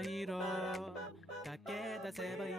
空広駆け出せばいい。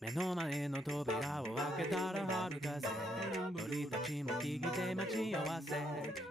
目の前の扉を開けたら春風。鳥たちも聞いて待ち合わせ。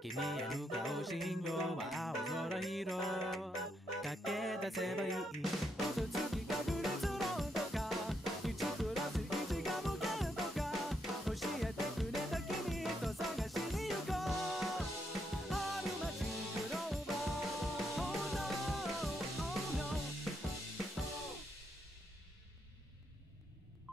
君へ向かう信号は青空色駆け出せばいい。